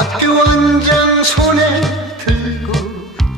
학교 원장 손에 들고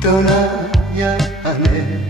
떠나야 하네.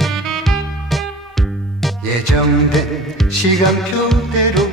예정된 시간표대로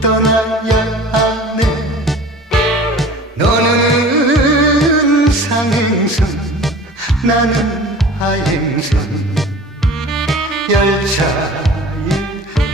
떠나야 하네. 너는 상행선 나는 하행선. 열차에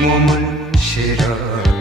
몸을 실어.